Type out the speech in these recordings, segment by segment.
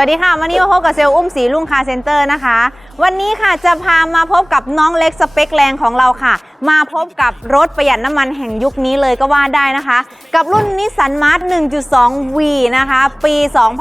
วัสดีค่ะวันนี้มาพบกับเซลล์อุ้มสีลุงคาเซ็นเตอร์นะคะ วันนี้ค่ะจะพามาพบกับน้องเล็กสเปคแรงของเราค่ะ มาพบกับรถประหยัดน้ำมันแห่งยุคนี้เลยก็ว่าได้นะคะ กับรุ่นนิสสันมาร์ท 1.2 V นะคะ ปี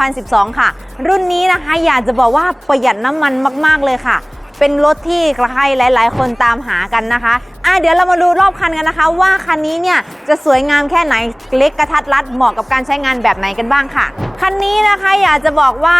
2012 ค่ะ รุ่นนี้นะคะอยากจะบอกว่าประหยัดน้ำมันมาก ๆ เลยค่ะ เป็นรถที่ใครหลาย ๆ คนตามหากันนะคะอะเดี๋ยวเรามาดูรอบคันกันนะคะ ว่าคันนี้เนี่ยจะสวยงามแค่ไหนเล็กกระทัดรัดเหมาะกับการใช้งานแบบไหนกันบ้างค่ะ คันนี้นะคะอยากจะบอกว่า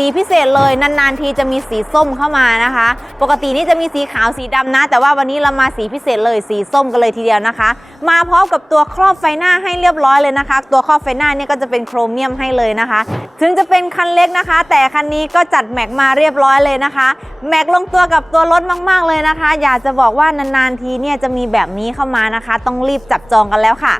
สีพิเศษเลยนานๆทีจะมีสีส้มเข้ามานะคะ ปกตินี่จะมีสีขาวสีดำนะ แต่ว่าวันนี้เรามาสีพิเศษเลยสีส้มกันเลยทีเดียวนะคะ มาพร้อมกับตัวครอบไฟหน้าให้เรียบร้อยเลยนะคะ ตัวครอบไฟหน้าเนี่ยก็จะเป็นโครเมียมให้เลยนะคะ ถึงจะเป็นคันเล็กนะคะ แต่คันนี้ก็จัดแม็กมาเรียบร้อยเลยนะคะ แม็กลงตัวกับตัวรถมากๆเลยนะคะ อยากจะบอกว่านานๆทีเนี่ยจะมีแบบนี้เข้ามานะคะ ต้องรีบจับจองกันแล้วค่ะ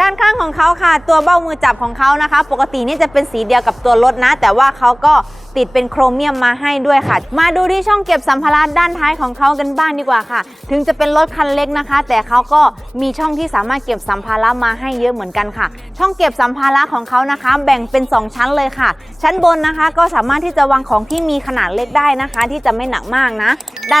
ด้านข้างของเขาค่ะ ตัวเบ้ามือจับของเขานะคะ ปกตินี่จะเป็นสีเดียวกับตัวรถนะ แต่ว่าเขาก็ติดเป็นโครเมียมมาให้ด้วยค่ะ มาดูที่ช่องเก็บสัมภาระด้านท้ายของเขากันบ้างดีกว่าค่ะ ถึงจะเป็นรถคันเล็กนะคะ แต่เขาก็มีช่องที่สามารถเก็บสัมภาระมาให้เยอะเหมือนกันค่ะ ช่องเก็บสัมภาระของเขานะคะ แบ่งเป็น 2 ชั้นเลยค่ะ ชั้นบนนะคะก็สามารถที่จะวางของที่มีขนาดเล็กได้นะคะ ที่จะไม่หนักมากนะ ด้า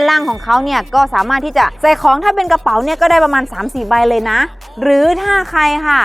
นล่างของเขาเนี่ยก็สามารถที่จะใส่ของถ้าเป็นกระเป๋าเนี่ยก็ได้ประมาณ 3-4 ใบเลยนะ หรือถ้าใครค่ะ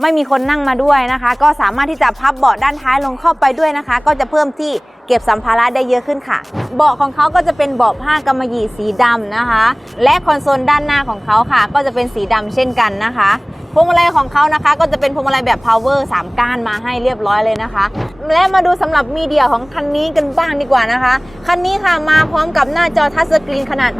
ไม่มีคนนั่งมาด้วยนะคะ ก็สามารถที่จะพับเบาะด้านท้ายลงเข้าไปด้วยนะคะ ก็จะเพิ่มที่เก็บสัมภาระได้เยอะขึ้นค่ะ เบาะของเขาก็จะเป็นเบาะผ้ากำมะหยี่สีดำนะคะ และคอนโซลด้านหน้าของเขาค่ะ ก็จะเป็นสีดำเช่นกันนะคะ พวงมาลัยของเขานะคะ ก็จะเป็นพวงมาลัยแบบ power 3 ก้านมาให้เรียบร้อยเลยนะคะ และมาดูสำหรับมีเดียของคันนี้กันบ้างดีกว่านะคะ คันนี้ค่ะมาพร้อมกับหน้าจอทัชสกรีนขนาด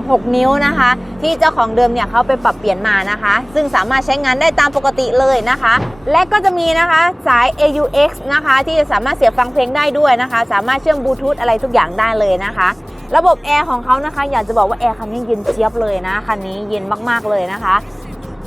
6 นิ้วนะคะ ที่เจ้าของเดิมเนี่ยเขาไปปรับเปลี่ยนมานะคะ ซึ่งสามารถใช้งานได้ตามปกติเลยนะคะ และก็จะมีนะคะสาย AUX นะคะ ที่จะสามารถเสียบฟังเพลงได้ด้วยนะคะ สามารถเชื่อมบลูทูธอะไรทุกอย่างได้เลยนะคะระบบแอร์ของเขานะคะ อยากจะบอกว่าแอร์คันนี้เย็นเจี๊ยบเลยนะคันนี้เย็นมากๆเลยนะคะ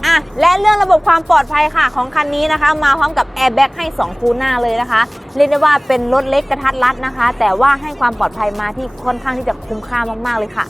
อะและเรื่องระบบความปลอดภัยค่ะของคันนี้นะคะ มาพร้อมกับแอร์แบ็กให้ 2 คูหน้าเลยนะคะ เรียกได้ว่าเป็นรถเล็กกระทัดรัดนะคะ แต่ว่าให้ความปลอดภัยมาที่ค่อนข้างที่จะคุ้มค่ามาก ๆ เลยค่ะ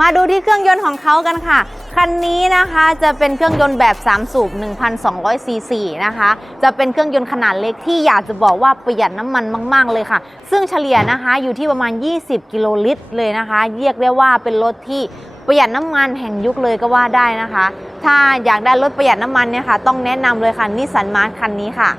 มาดูที่เครื่องยนต์ของเขากันค่ะคันนี้นะคะจะเป็นเครื่องยนต์แบบ 3 สูบ 1,200 ซีซีนะคะ จะเป็นเครื่องยนต์ขนาดเล็กที่อยากจะบอกว่าประหยัดน้ำมันมาก ๆ เลยค่ะ ซึ่งเฉลี่ยนะคะอยู่ที่ประมาณ 20 กิโลลิตรเลยนะคะ เรียกได้ว่าเป็นรถที่ประหยัดน้ำมันแห่งยุคเลยก็ว่าได้นะคะ ถ้าอยากได้รถประหยัดน้ำมันเนี่ยค่ะ ต้องแนะนำเลยค่ะนิสสันมาร์ทคันนี้ค่ะ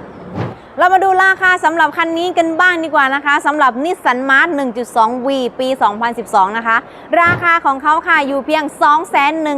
เรามาดูราคาสำหรับคันนี้กันบ้างดีกว่านะคะสำหรับนิสสันมาร์ท 1.2V ปี 2012 นะคะ ราคาของเขาค่ะอยู่เพียง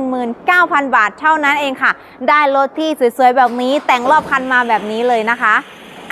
219,000 บาทเท่านั้นเองค่ะ ได้รถที่สวยๆ แบบนี้แต่งรอบคันมาแบบนี้เลยนะคะ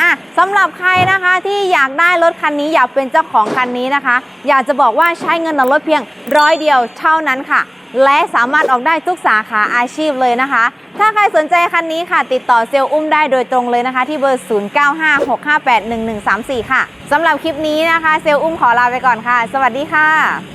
อะสำหรับใครนะคะที่อยากได้รถคันนี้อยากเป็นเจ้าของคันนี้นะคะ อยากจะบอกว่าใช้เงินออรถเพียงร้อยเดียวเท่านั้นค่ะ และสามารถออกได้ทุกสาขาอาชีพเลยนะคะ ถ้าใครสนใจคันนี้ค่ะ ติดต่อเซลล์อุ้มได้โดยตรงเลยนะคะ ที่เบอร์ 0956581134 ค่ะสำหรับคลิปนี้นะคะ เซลล์อุ้มขอลาไปก่อนค่ะ สวัสดีค่ะ